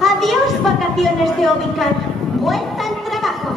Adiós, vacaciones de Obicar. Vuelta al trabajo.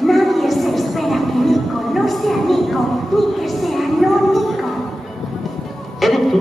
Nadie se espera que Nico no sea Nico, ni que sea no Nico. Eres tú,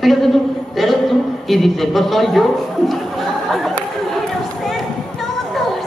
fíjate tú, eres tú. Y dices, no soy yo. Quiero ser todos.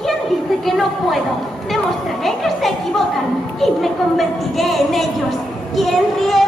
¿Quién dice que no puedo? Demostraré que se equivocan y me convertiré en ellos. ¿Quién ríe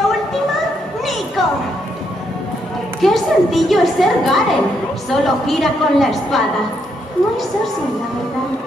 Qué sencillo es ser Garen. Solo gira con la espada. Muy soso, la verdad.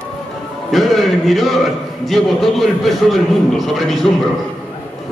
¡Eh, mirad! Llevo todo el peso del mundo sobre mis hombros.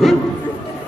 ¿Eh?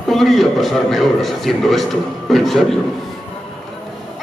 Podría pasarme horas haciendo esto. ¿En serio?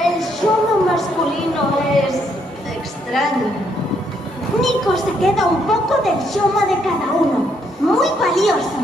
El show masculino es extraño. Nico se queda un poco del shoma de cada uno. Muy valioso.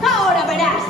Ahora verás.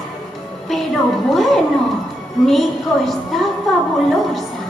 Pero bueno, Nico está fabulosa.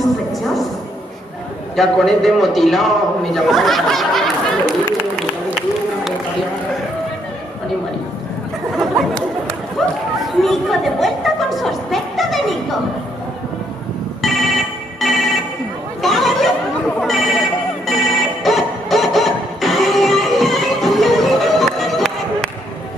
Sospechoso. Ya con este motilado me llamó. Nico de vuelta con su aspecto de Nico.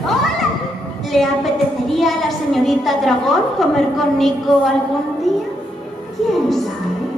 Hola. ¿Le apetecería a la señorita Dragón comer con Nico algún día? ¿Quién sabe?